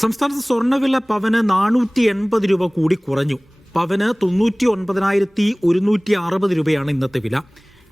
സംസ്ഥാനത്ത് സ്വർണവില പവന് നാനൂറ്റി എൺപത് രൂപ കൂടി കുറഞ്ഞു. പവന് തൊണ്ണൂറ്റി ഒൻപതിനായിരത്തി ഒരുന്നൂറ്റി അറുപത് രൂപയാണ് ഇന്നത്തെ വില.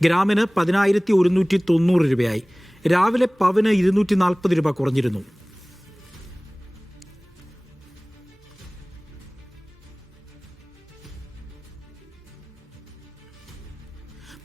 ഗ്രാമിന് പതിനായിരത്തി ഒരുന്നൂറ്റി തൊണ്ണൂറ് രൂപയായി. രാവിലെ പവന് ഇരുന്നൂറ്റി നാൽപ്പത് രൂപ കുറഞ്ഞിരുന്നു.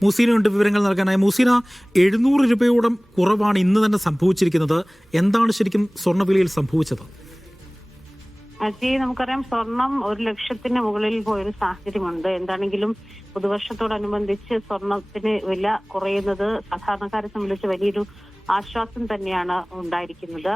മൂസീനുണ്ട് വിവരങ്ങൾ നൽകാനായി. മൂസീന എഴുന്നൂറ് രൂപയോളം കുറവാണ് ഇന്ന് തന്നെ സംഭവിച്ചിരിക്കുന്നത്. എന്താണ് ശരിക്കും സ്വർണവിലയിൽ സംഭവിച്ചത്? അജയ് നമുക്കറിയാം സ്വർണം ഒരു ലക്ഷത്തിന് മുകളിൽ പോയൊരു സാഹചര്യമുണ്ട്. എന്താണെങ്കിലും പുതുവർഷത്തോടനുബന്ധിച്ച് സ്വർണത്തിന് വില കുറയുന്നത് സാധാരണക്കാരെ സംബന്ധിച്ച് വലിയൊരു ആശ്വാസം തന്നെയാണ് ഉണ്ടായിരിക്കുന്നത്.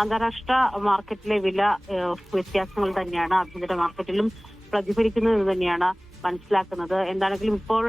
അന്താരാഷ്ട്ര മാർക്കറ്റിലെ വില വ്യത്യാസങ്ങൾ തന്നെയാണ് ആഭ്യന്തര മാർക്കറ്റിലും പ്രതിഫലിക്കുന്നത് തന്നെയാണ് മനസ്സിലാക്കുന്നത്. എന്താണെങ്കിലും ഇപ്പോൾ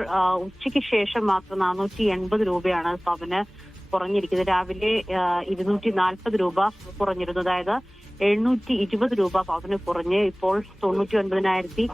ഉച്ചയ്ക്ക് ശേഷം മാത്രം നാനൂറ്റി എൺപത് രൂപയാണ് പവന് കുറഞ്ഞിരിക്കുന്നത്. രാവിലെ ഇരുന്നൂറ്റി നാൽപ്പത് രൂപ കുറഞ്ഞിരുന്നു അതായത് എഴുന്നൂറ്റി ഇരുപത് രൂപ പവന് കുറഞ്ഞ് ഇപ്പോൾ തൊണ്ണൂറ്റി ഒൻപതിനായിരത്തി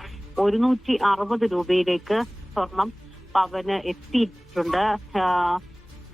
ഒരുന്നൂറ്റി അറുപത് രൂപയിലേക്ക് സ്വർണം പവന് എത്തിയിട്ടുണ്ട്.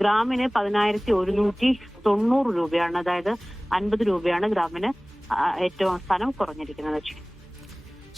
ഗ്രാമിന് പതിനായിരത്തി ഒരുന്നൂറ്റി തൊണ്ണൂറ് രൂപയാണ്. അതായത് അൻപത് രൂപയാണ് ഗ്രാമിന് ഏറ്റവും അവസാനം കുറഞ്ഞിരിക്കുന്നത്.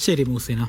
ശരി മൂസീന.